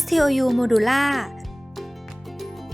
STOU Modular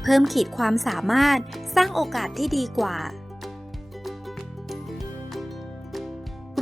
เพิ่มขีดความสามารถสร้างโอกาสที่ดีกว่า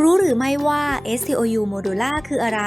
รู้หรือไม่ว่า STOU Modular คืออะไร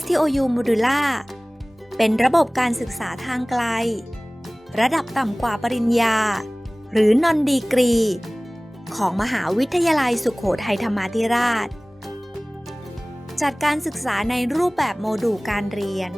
STOU Modular เป็นระบบการศึกษาทางไกล ระดับต่ำกว่าปริญญา หรือนอนดีกรี ของมหาวิทยาลัยสุขโขทัยธรรมาธิราช จัดการศึกษาในรูปแบบโมดูลการเรียน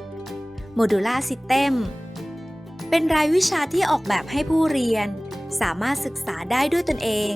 Modular System เป็นรายวิชาที่ออกแบบให้ผู้เรียน สามารถศึกษาได้ด้วยตนเอง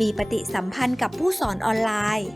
มีปฏิสัมพันธ์กับผู้สอนออนไลน์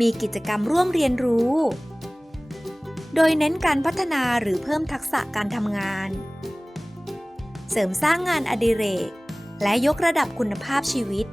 มีกิจกรรมร่วมเรียนรู้ โดยเน้นการพัฒนาหรือเพิ่มทักษะการทำงาน เสริมสร้างงานอดิเรก และยกระดับคุณภาพชีวิต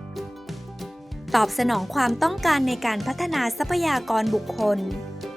ตอบสนองความต้องการในการพัฒนาทรัพยากรบุคคล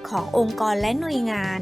ขององค์กรและหน่วยงาน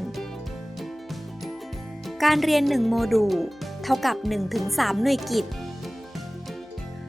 การเรียน 1 โมดูลเท่ากับ 1-3 หน่วยกิจ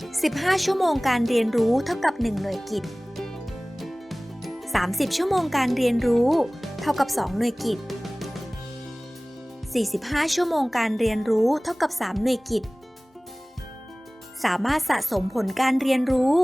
15 ชั่วโมงการเรียนรู้เท่ากับ 1 หน่วยกิจ 30 ชั่วโมงการเรียนรู้ เท่ากับ 2 หน่วยกิจ 45 ชั่วโมงการเรียนรู้เท่ากับ 3 หน่วยกิจ สามารถสะสมผลการเรียนรู้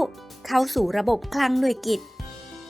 เข้าสู่ระบบคลังหน่วยกิจ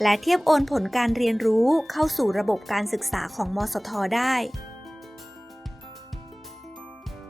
และเทียบโอนผลการเรียนรู้เข้าสู่ระบบการศึกษาของมสทได้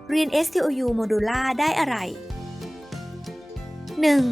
เรียน STOU Modular ได้อะไร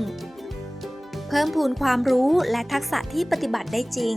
1. เพิ่มพูนความรู้และทักษะที่ปฏิบัติได้จริง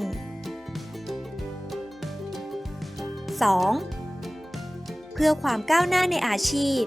2. เพื่อความก้าวหน้าในอาชีพ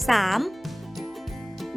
3.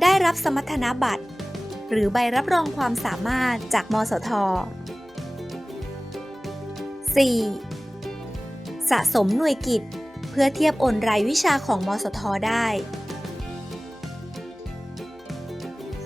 ได้รับสมรรถนะบัตร หรือใบรับรองความสามารถจากมสท 4. สะสมหน่วยกิจ เพื่อเทียบโอนรายวิชาของมสท ได้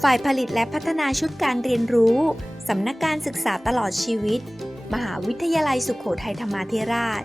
ฝ่ายผลิตและพัฒนาชุดการเรียนรู้ สำนักการศึกษาตลอดชีวิต มหาวิทยาลัยสุขโขทัยธรรมาธิราช